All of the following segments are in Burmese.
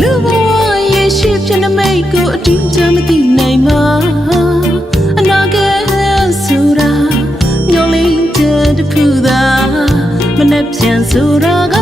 လူဘဝရဲ့ရှိဖြစ်နေမိတ်ကိုအတိအကျမသိနိုင်မှာအနာဂတ်ဆိုတာမျောလင်းတဲ့တစ်ခုသာမနဲ့ပြန်ဆိုတာက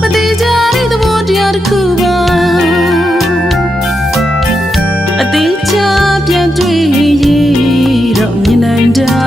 မတိကြတဲ့သဘောတရားတစ်ခုပါအသေးချပြန်တွေ့ရတော့မြင်နိုင်တာ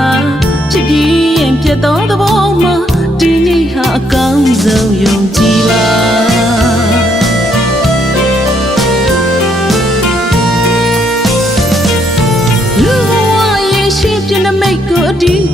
ဖြစ်ပြီးရင်ပြတ်သောသဘောမှာဒီနေ့ဟာအကောင်းဆုံးယုံကြည်ပါ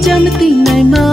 ကျမသိနိုင်မှာ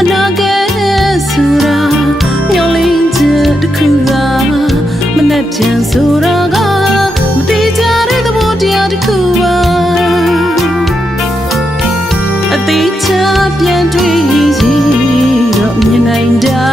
အနာဂတ်ဆိုတာမျောလင်းချက်တစ်ခုသာမနဲ့ပြန်ဆိုတာကမတိကြတဲ့သဘောတရားတစ်ခုပါအသေးချပြန်တွေ့ရင်တော့မြင်နိုင်တာ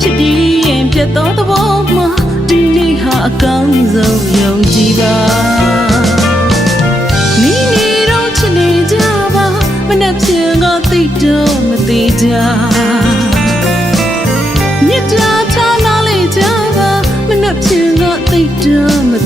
ဖြစ်ပြီးရင်ပြတ်သောသဘောမှာဒီနေ့ဟာအကောင်းဆုံးယုံကြည်ပါ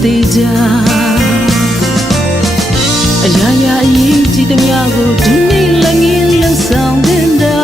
သိကြအရာရာအရေးကြီးသမျှကိုဒီနေ့လည်းငင်းလှဆောင်နေတာ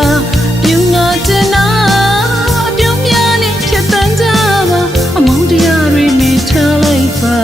ပြုံးငါတနာအပြုံးများနဲ့ဖြတ်တန်းကြပါအမောင်းတရားတွေနေထားလိုက်ပါ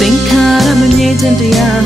သင်္ခါရမငြိမ်းခြင်းတရား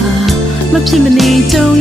မဖြစ်မနေကြုံ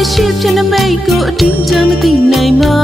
ရဲ့ရှိဖြစ်နေမိတ်ကိုအတိအကျမသိနိုင်ပါ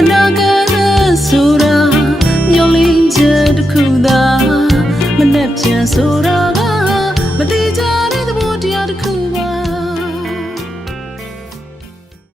အနာဂတ်ဆိုတာမျောလင်းချက်တစ်ခုသာမနဲ့ပြန်ဆိုတာကမသိ